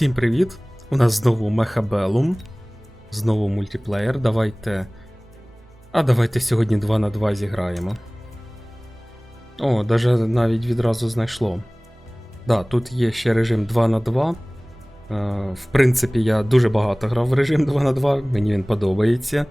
Всім привіт! У нас знову Мехабелум. Знову мультиплеєр. Давайте. А давайте сьогодні 2 на 2 зіграємо. О, даже навіть відразу знайшло. Да, тут є ще режим 2 на 2. Е, В принципі, я дуже багато грав в режим 2 на 2, мені він подобається.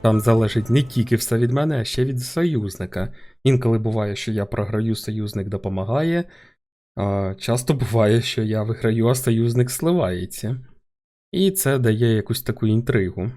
Там залежить не тільки все від мене, а ще від союзника. Інколи буває, що я програю, союзник допомагає. Часто буває, що я виграю, а союзник сливається. І це дає якусь таку інтригу.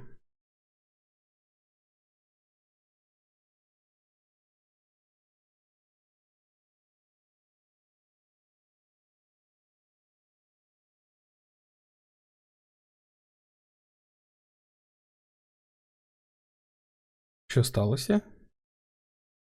Що сталося?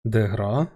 Де гра?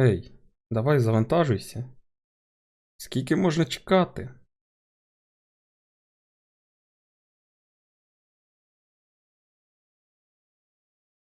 Ей, давай завантажуйся. Скільки можна чекати?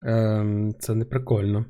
Ем, це не прикольно.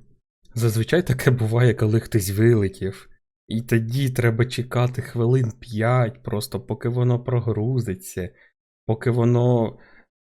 Зазвичай таке буває, коли хтось вилетів. І тоді треба чекати хвилин 5, просто поки воно прогрузиться, поки воно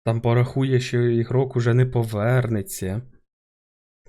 там порахує, що ігрок уже не повернеться.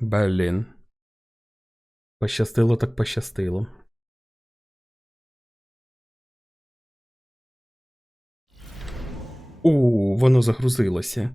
Блін. Пощастило так пощастило. У, воно загрузилося.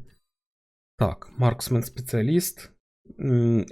Так, марксмен спеціаліст. Е,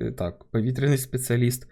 е, Так, повітряний спеціаліст.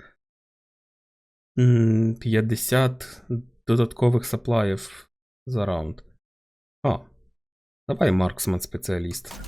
50 додаткових саплаїв за раунд. А. Давай марксмен спеціаліст.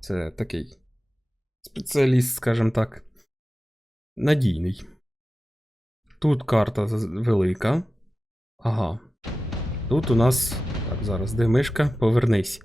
Це такий. Спеціаліст, скажімо так. Надійний. Тут карта велика. Ага. Тут у нас. Так, зараз, де мишка? Повернись.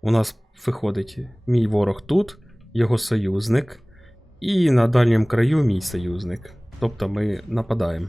У нас виходить мій ворог тут, його союзник, і на дальньому краю мій союзник. Тобто ми нападаємо.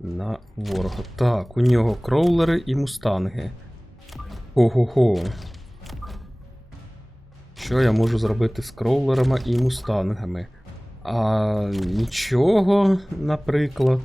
На ворога. Так, у нього кроулери і мустанги. Ого-го. Що я можу зробити з кроулерами і мустангами? А нічого, наприклад.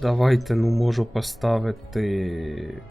Давайте, ну, можу поставити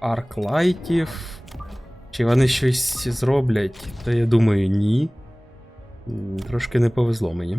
арклайтів. Чи вони щось зроблять? Та я думаю, ні. Трошки не повезло мені.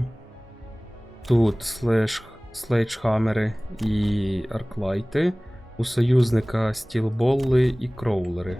Тут слеш, слейджхамери і арклайти. У союзника стілболли і кроулери.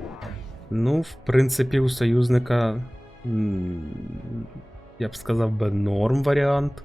Ну, в принципі, у союзника. Я б сказав би норм варіант.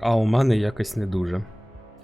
А у мене якось не дуже.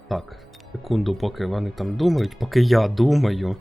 Так, секунду, поки вони там думають, поки я думаю,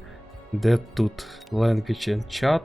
де тут language and chat,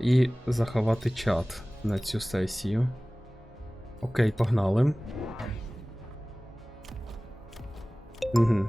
і заховати чат на цю сесію. Окей, погнали. Угу.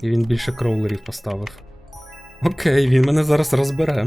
І він більше кроулерів поставив. Окей, він мене зараз розбере.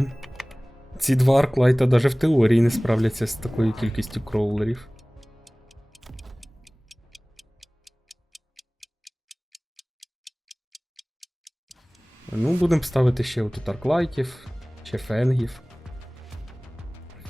Ці два арклайта навіть в теорії не справляться з такою кількістю кроулерів. Ну, будемо ставити ще отут арклайтів, ще фенгів.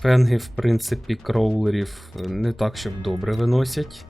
Фенги, в принципі, кроулерів не так, щоб добре виносять.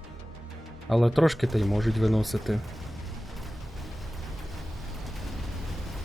Але трошки та й можуть виносити.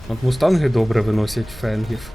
От мустанги добре виносять фенгів.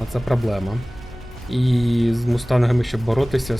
А це проблема. І з мустангами, щоб боротися,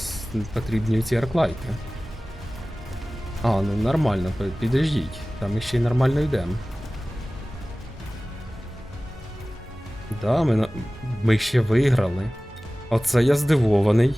потрібні ці арклайти. А, ну нормально, підождіть. Там іще й нормально йдемо. Да, ми, ми ще виграли. Оце я здивований.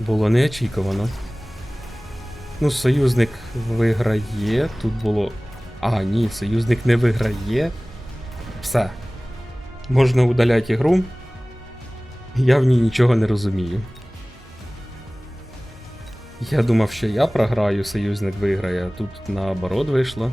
Було неочікувано. Ну, союзник виграє. Тут було. А, ні, союзник не виграє. Все. Можна удаляти ігру. Я в ній нічого не розумію. Я думав, що я програю, союзник виграє, а тут наоборот вийшло.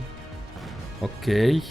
Окей.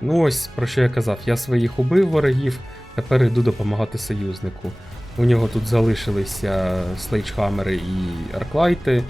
Ну ось про що я казав. Я своїх убив ворогів, тепер йду допомагати союзнику. У нього тут залишилися слейджхамери і арклайти.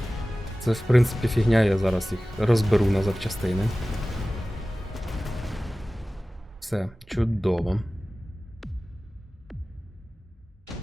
Це, в принципі, фігня, я зараз їх розберу на запчастини. Все, чудово.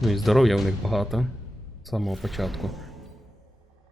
Ну і здоров'я у них багато. З самого початку.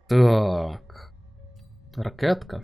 Так. Ракетка.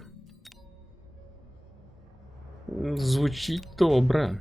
Звучить добре.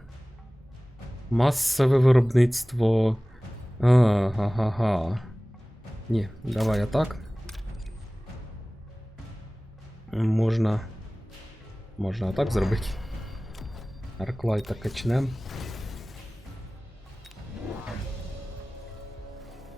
Масове виробництво. Ага-га. Ні, давай атак. Можна. Можна атак зробити. Арклайта качнем.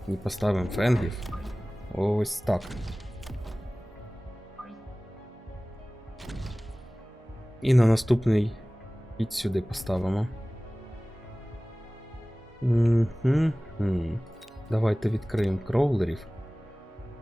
І поставимо фенгів. Ось так. І на наступний хід сюди поставимо. Мгм. Давайте відкриємо кроулерів.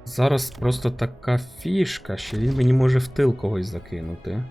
Зараз просто така фішка, що він мені може в тил когось закинути.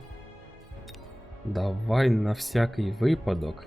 Давай на всякий випадок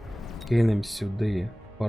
кинемо сюди по.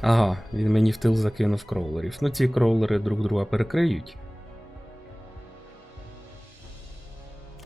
Ага, він мені в тил закинув кроулерів. Ну ці кроулери друг друга перекриють.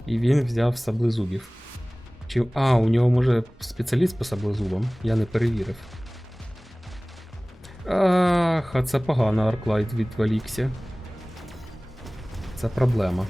І він взяв саблезубів. Чи. А, у нього може спеціаліст по саблезубам? Я не перевірив. Ах, а це погано Арклайт відволікся. Це проблема.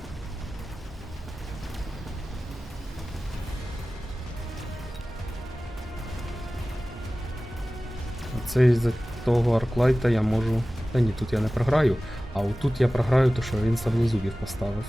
Це із-за того Арклайта я можу. Та ні, тут я не програю, а отут я програю, то що він саблезубів поставив.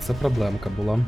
Це проблемка була.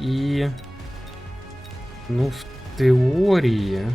І. Ну, в теорії.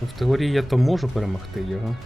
Ну, в теорії я то можу перемогти його.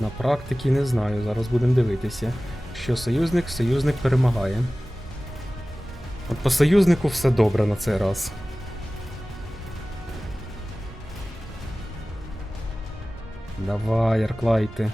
На практиці не знаю, зараз будемо дивитися. Що союзник, союзник перемагає. От по союзнику все добре на цей раз. Давай, Арклайте.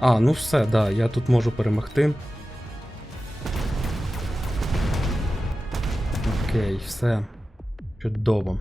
А, ну все, да, я тут можу перемогти. Окей, все. Чудово.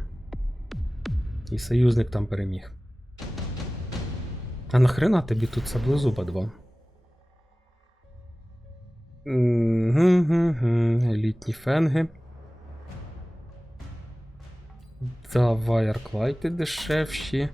І союзник там переміг. А нахрена тобі тут саблезуба два? Елітні фенги. Давай арклайти дешевші.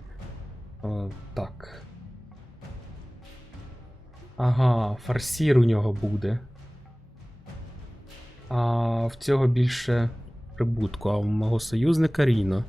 О, так. Ага, фарсір у нього буде. А в цього більше прибутку, а у мого союзника Ріно.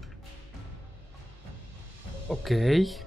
Окей.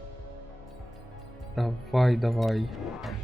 Давай, давай.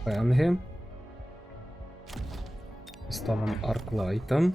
Пенги. Ставимо Арклайта.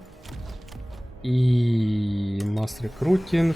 І Мас Рекрутінг.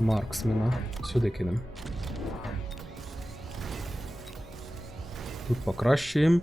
Марксмена. Сюди кинемо. Тут покращуємо.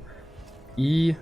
І.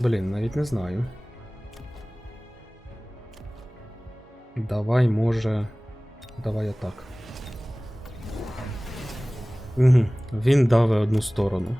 Блін, навіть не знаю. Давай, може. Давай атак. Угу. Він дави одну сторону.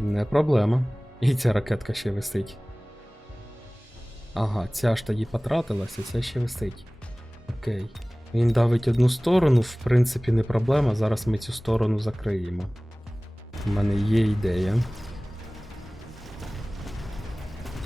Не проблема. І ця ракетка ще висить. Ага, ця ж тоді потратилася, ця ще висить. Окей. Він давить одну сторону, в принципі, не проблема. Зараз ми цю сторону закриємо. У мене є ідея.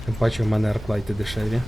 Тим паче в мене арклайти дешеві.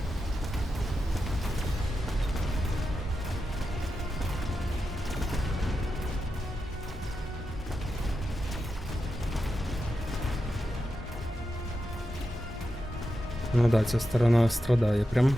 Ну да, ця сторона страдає прям.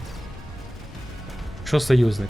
Що союзник?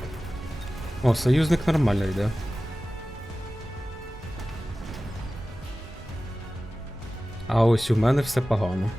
О, союзник нормально йде. А ось у мене все погано.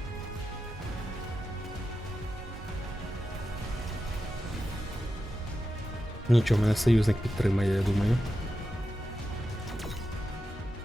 Нічого, мене союзник підтримає, я думаю.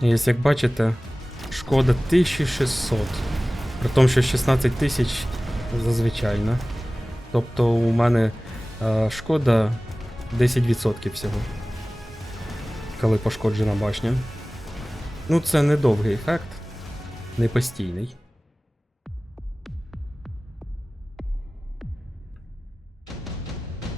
І ось як бачите, шкода 1600. При тому, що 16 тисяч зазвичайно. Тобто у мене е, шкода 10% всього. Коли пошкоджена башня. Ну, це недовгий ефект, не постійний.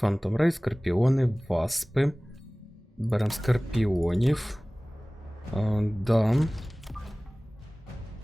Phantom Ray, скорпіони, васпи. Беремо скорпіонів. А.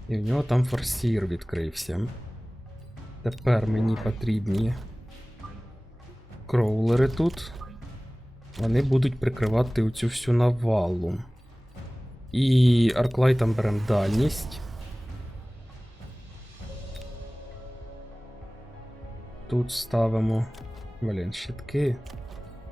І в нього там форсір відкрився. Тепер мені потрібні кроулери тут. Вони будуть прикривати оцю всю навалу. І арклайтом беремо дальність. Тут ставимо. Блін, щитки.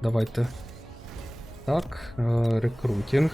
Давайте. Так, е, рекрутінг.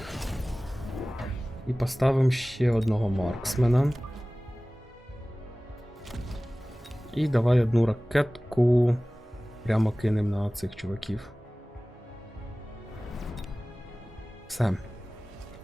І поставимо ще одного марксмена. І давай одну ракетку. Прямо кинемо на цих чуваків. Все.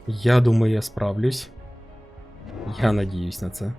Я думаю, я справлюсь. Я надіюсь на це.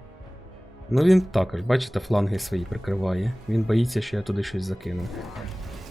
Ну він також, бачите, фланги свої прикриває. Він боїться, що я туди щось закину.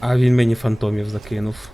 А він мені фантомів закинув.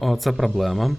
О, це проблема.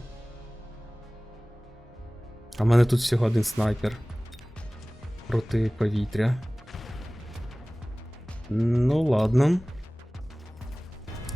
А в мене тут всього один снайпер. Проти повітря. Ну, ладно.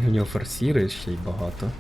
У нього форсіри ще й багато.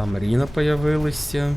Там Ріна появилися.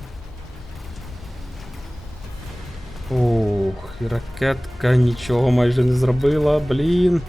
Ох, і ракетка нічого майже не зробила, блін.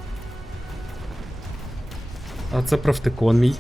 А це правтикон мій.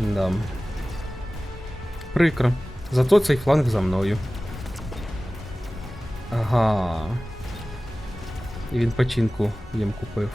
Да. Прикро. Зато цей фланг за мною. Ага. І він печінку їм купив.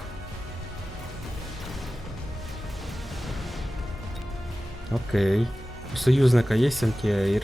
Окей. У союзника є антиаір.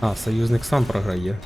А, союзник сам програє.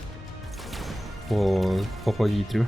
По, по повітрю.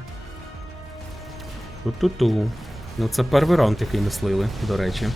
Ту-ту-ту. Ну це перший раунд, який ми слили, до речі.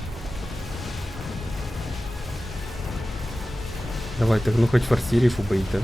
Давайте, ну хоч форсірів убийте.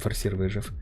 Форсір вижив.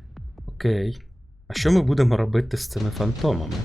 Окей. А що ми будемо робити з цими фантомами?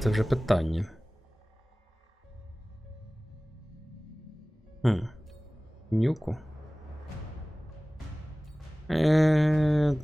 Це вже питання. Хм. Нюку. Е...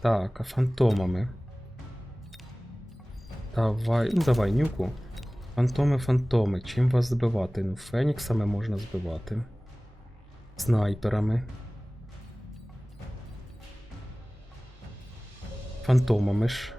Так, а фантомами. Давай. Ну давай, нюку. Фантоми, фантоми. Чим вас збивати? Ну, феніксами можна збивати. Снайперами. Фантомами ж.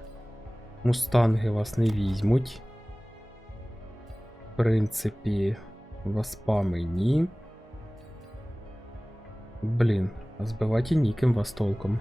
Мустанги вас не візьмуть. В принципі, васпами ні. Блін, а збивати ніким вас толком.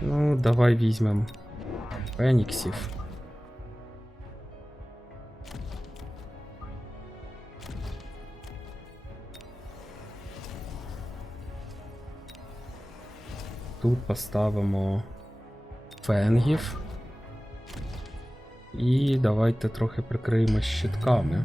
Ну, давай візьмем Феніксів. Тут поставимо фенгів. І давайте трохи прикриємо щитками.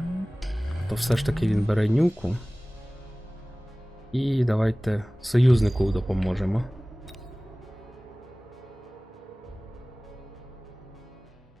То все ж таки він бере нюку. І давайте союзнику допоможемо.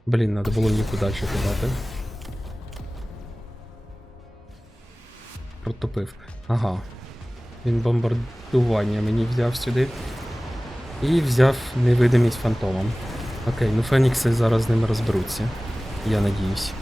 Блін, надо було нюку далі кидати. Протопив. Ага. Він бомбардування мені взяв сюди. І взяв невидимість фантомом. Окей, ну Фенікси зараз з ними розберуться. Я надіюсь.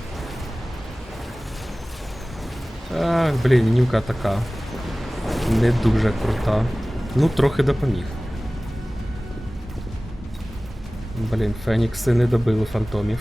Ах, блін, нюка така. Не дуже крута. Ну, трохи допоміг. Блін, Фенікси не добили фантомів.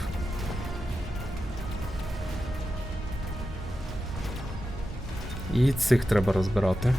І цих треба розбирати.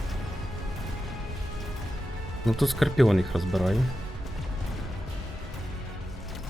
Ну тут Скорпіон їх розбирає.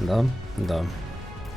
Да, да.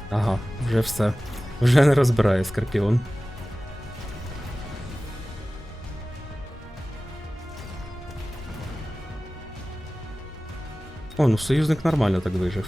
Ага, вже все. Вже не розбирає Скорпіон. О, ну союзник нормально так вижив.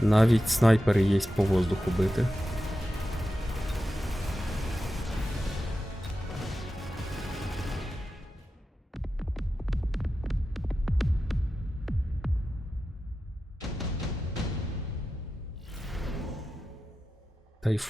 Навіть снайпери є по воздуху бити.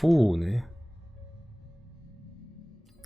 Тайфуни.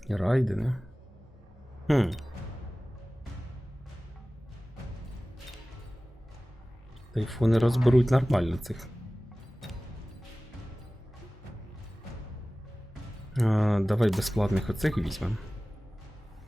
І райдени. Хм. Тайфуни розберуть нормально цих. А, давай безплатних оцих візьмемо.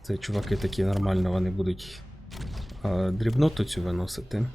Це чуваки такі нормально, вони будуть е, дрібноту цю виносити.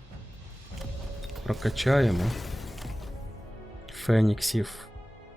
Прокачаємо. Феніксів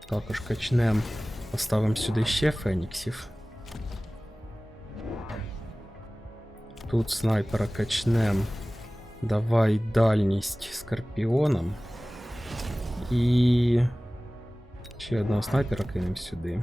також качнемо. Поставимо сюди ще феніксів. Тут снайпера качнем. Давай дальність скорпіоном. І. Ще одного снайпера кинемо сюди.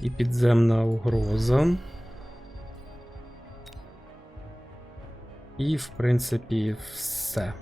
І підземна угроза. І, в принципі, все.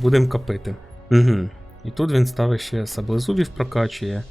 Будемо копити. Угу. І тут він ставить ще саблезубів прокачує.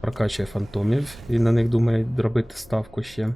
Прокачує фантомів і на них думає робити ставку ще.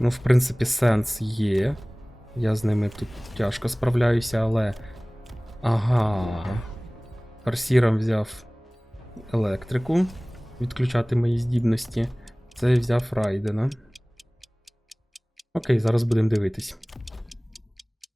Ну, в принципі, сенс є. Я з ними тут тяжко справляюся, але. Ага. Форсіром взяв електрику. Відключати мої здібності. Це взяв Райдена. Окей, зараз будемо дивитись.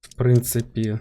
В принципі.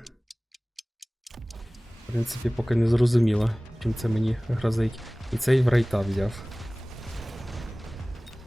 Принципі, поки не зрозуміло, чим це мені грозить. І цей в рейта взяв.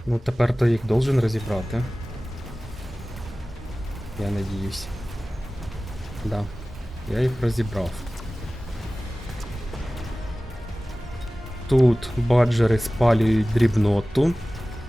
Ну, тепер то їх должен розібрати. Я надіюсь. Да. Я їх розібрав. Тут баджери спалюють дрібноту,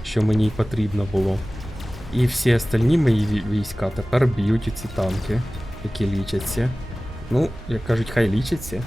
що мені й потрібно було. І всі остальні мої війська тепер б'ють ці танки, які лічаться. Ну, як кажуть, хай лічаться.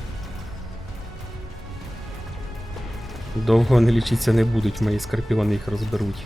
Довго вони лічитися не будуть, мої скорпіони їх розберуть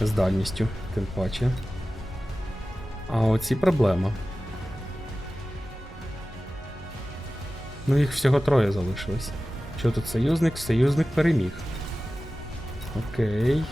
з дальністю, тим паче. А оці проблема. Ну, їх всього троє залишилось. Що тут союзник? Союзник переміг. Окей.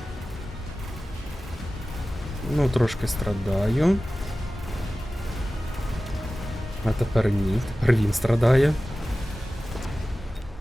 Ну, трошки страдаю. А тепер ні. Тепер він страдає.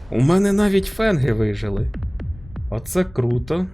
У мене навіть фенги вижили. Оце круто.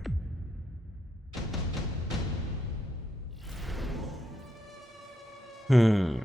Хм.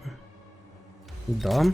Да.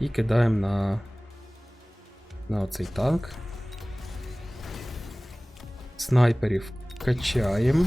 І кидаємо на. На оцей танк. Снайперів качаємо.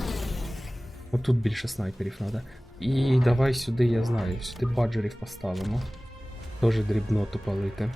Отут більше снайперів треба. І давай сюди, я знаю, сюди баджерів поставимо. Тоже дрібноту палити.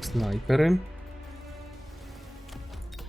Снайпери.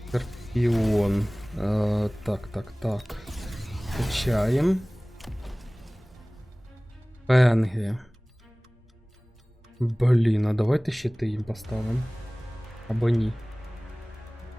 Скорпіон. Е, так, так, так. Качаємо. Пенги. Блін, а давайте щити їм поставимо. Або ні.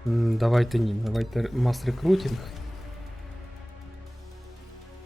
М, Давайте ні. Давайте мас рекрутинг.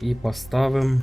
І поставимо.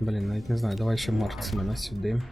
Блін, навіть не знаю, давай ще марксмена сюди.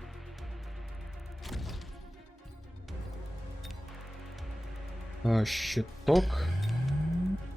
А, щиток.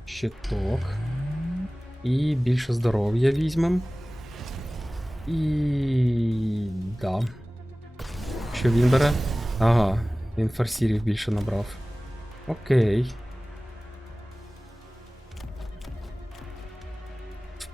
Щиток. І більше здоров'я візьмем. І. Да. Що він бере? Ага, він фарсірів більше набрав. Окей.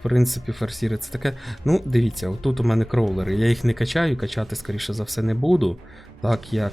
Принципі, фарсіри це таке. Ну, дивіться, отут у мене кроулери. Я їх не качаю, качати, скоріше за все, не буду. Так як.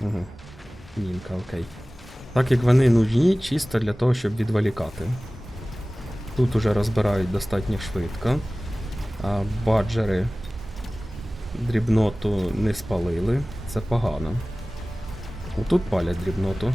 Угу. Мінка, окей. Так як вони нужні чисто для того, щоб відволікати. Тут уже розбирають достатньо швидко. А баджери дрібноту не спалили. Це погано. Отут палять дрібноту.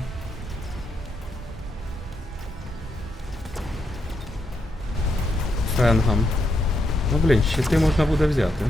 Фенгам. Ну блін, щити можна буде взяти.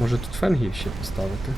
Може тут фенгів ще поставити.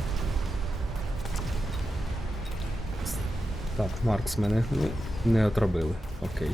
Так, Маркс мене ну, не отробили. Окей.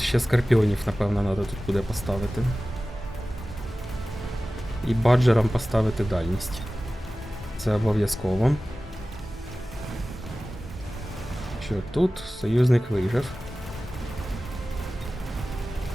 Ще скорпіонів, напевно, треба тут буде поставити. І баджерам поставити дальність. Це обов'язково. Що тут? Союзник вижив.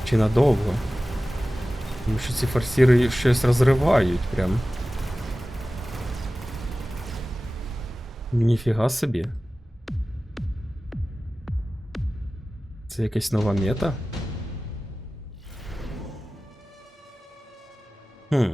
Чи надовго? Тому що ці форсіри щось розривають прям. Ніфіга собі. Це якась нова мета? Хм.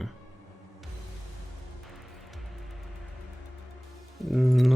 Ну.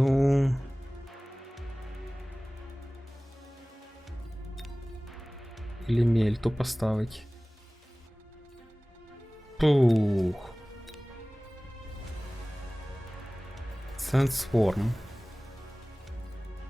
Или мельту поставить. Пух. Сенсформ.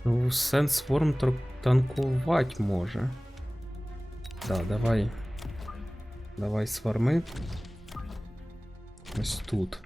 Ну, Сенсформ танкувати може. Да, давай. Давай сварми. Ось тут.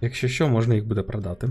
Якщо що, можна їх буде продати.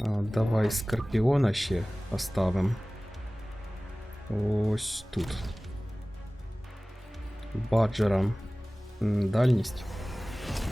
А, давай Скорпіона ще поставимо. Ось тут. Баджера. Дальність.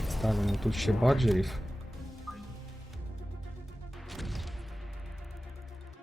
Ставимо тут ще баджерів.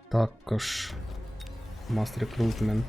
Також Mass Recruitment.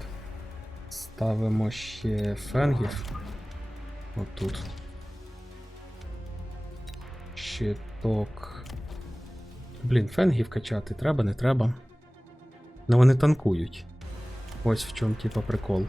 Ставимо ще фенгів. Отут. Щиток. Блін, фенгів качати треба, не треба. Ну вони танкують. Ось в чому типа прикол.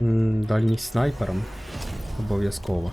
Дальність снайпером. Обов'язково.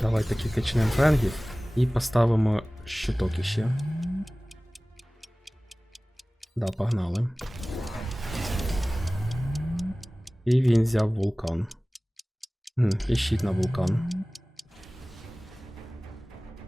Давай таки качнемо фенгів і поставимо щиток іще. Да, погнали. І він взяв вулкан. Хм, і щит на вулкан.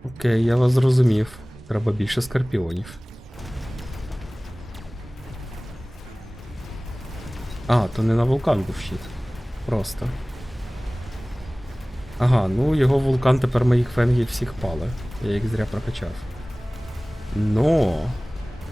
Окей, я вас зрозумів. Треба більше скорпіонів. А, то не на вулкан був щит. Просто. Ага, ну його вулкан тепер моїх фенгів всіх пали. Я їх зря прокачав. Но.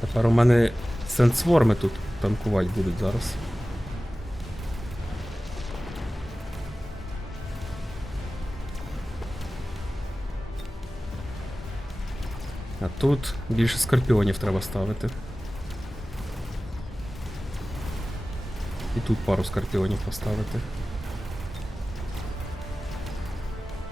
Тепер у мене сенсворми тут танкувати будуть зараз. А тут більше скорпіонів треба ставити. Тут пару скорпіонів поставити.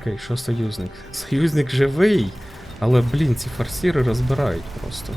Окей, що союзник? Союзник живий, але, блін, ці форсіри розбирають просто.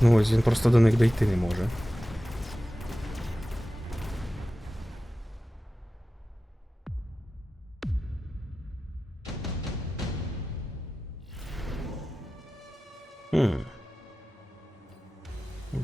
Ну ось він просто до них дійти не може.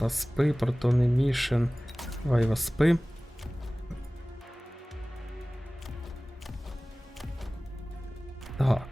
Васпи, протонемішен. Давай васпи. Так.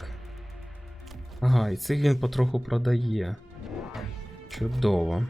Ага, і цих він потроху продає. Чудово.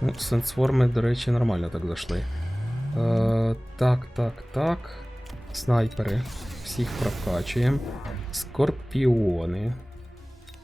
Ну, сенсформи, до речі, нормально так зайшли. Е, так, так, так. Снайпери. Всіх прокачуємо. Скорпіони.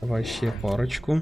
Давай ще парочку.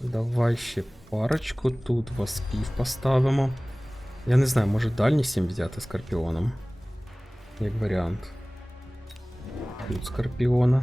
Давай ще парочку. Тут васпів поставимо. Я не знаю, може дальність їм взяти скорпіоном. Як варіант. Тут скорпіона.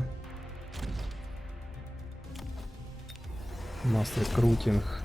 Мас рекрутинг.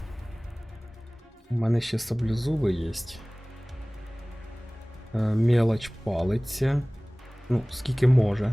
У мене ще саблезуби є. Е, Мелоч палиться. Ну, скільки може.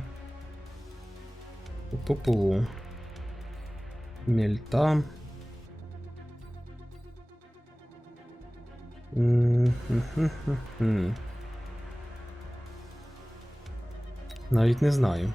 Пу-пу. Мельта. М-хм-хм-хм. Навіть не знаю.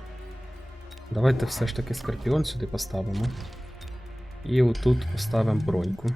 Давайте все ж таки скорпіон сюди поставимо. І отут поставимо броньку.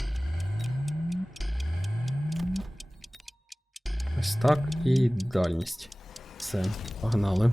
Ось так і дальність. Все, погнали.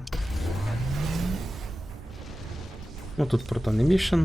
Ну тут протонемішн.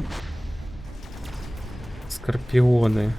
Скорпіони,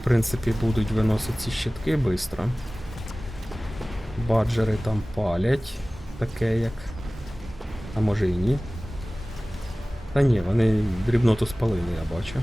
в принципі, будуть виносити ці щитки швидко. Баджери там палять. Таке як. А може і ні. Та ні, вони дрібноту спалили, я бачу.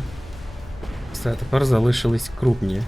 Все, тепер залишились крупні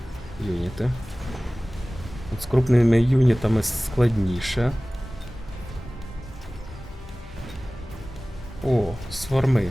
юніти. От з крупними юнітами складніше. О, сварми.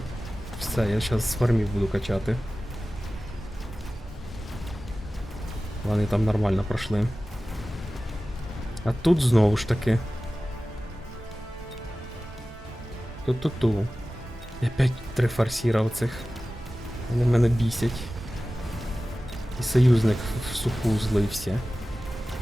Все, я зараз з фармів буду качати. Вони там нормально пройшли. А тут знову ж таки. Ту-ту-ту. І опять три фарсіра оцих. Вони мене бісять. І союзник в суху злився.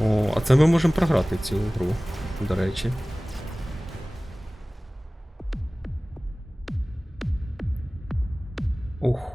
О, а це ми можемо програти цю гру, до речі. Ух.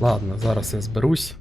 Ладно, зараз я зберусь.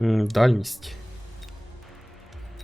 Дальність.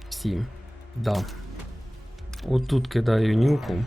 Всім. Да. Отут кидаю нюку.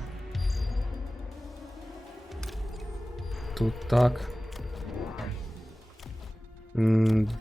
Тут так.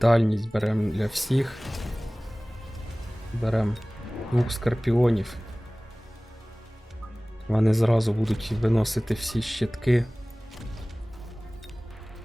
Дальність беремо для всіх. Беремо двох скорпіонів. Вони зразу будуть виносити всі щитки.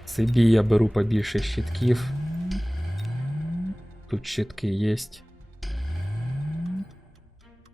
Собі я беру побільше щитків. Тут щитки є.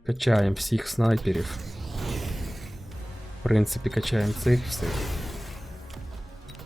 Качаємо всіх снайперів. В принципі, качаємо цих всіх.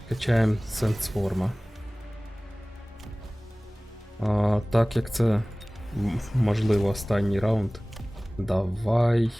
Качаємо сенсформа. А, так як це м, можливо останній раунд. Давай.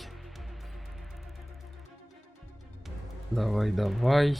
Давай, давай.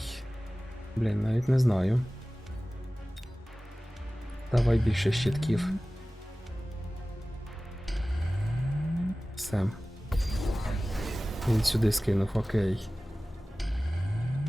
Блін, навіть не знаю. Давай більше щитків. Все. Він сюди скинув, окей.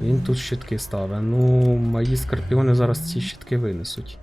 Він тут щитки ставить. Ну, мої скорпіони зараз ці щитки винесуть.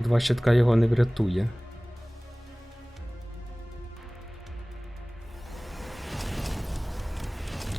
Два щитка його не врятує.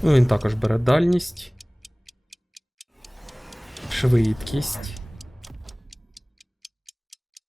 Ну, він також бере дальність. Швидкість.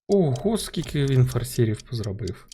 Ого, скільки він форсірів позробив.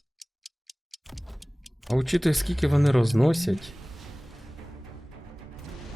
А учити, скільки вони розносять.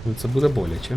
Ну, це буде боляче.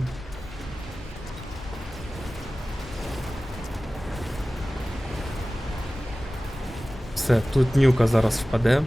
Все, тут нюка зараз впаде.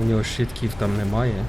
У нього щитків там немає.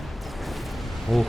Ох,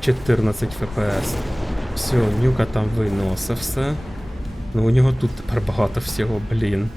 14 фпс. Все, нюка там виносить все. Ну у нього тут тепер багато всього, блін.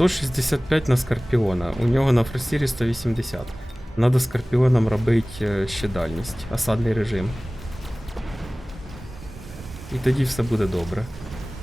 165 на Скорпіона. У нього на форсірі 180. Надо Скорпіоном робити е, ще дальність, осадний режим. І тоді все буде добре.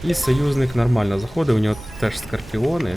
І союзник нормально заходить, у нього теж скорпіони,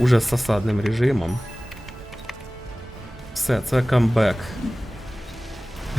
уже з осадним режимом. Все, це камбек.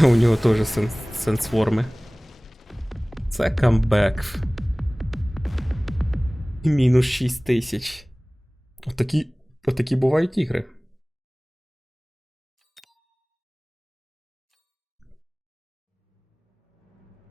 У нього теж сен сенсформи. Це камбек. Мінус 6 тисяч. Отакі, отакі бувають ігри.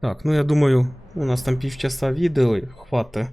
Так, ну я думаю, у нас там півчаса відео і хватить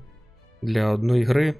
для одної гри.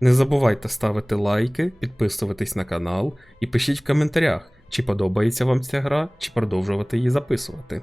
Не забувайте ставити лайки, підписуватись на канал і пишіть в коментарях, чи подобається вам ця гра, чи продовжувати її записувати.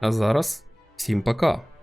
А зараз всім пока!